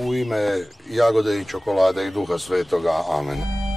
U ime jagode i čokolade i duha svetoga. Amen.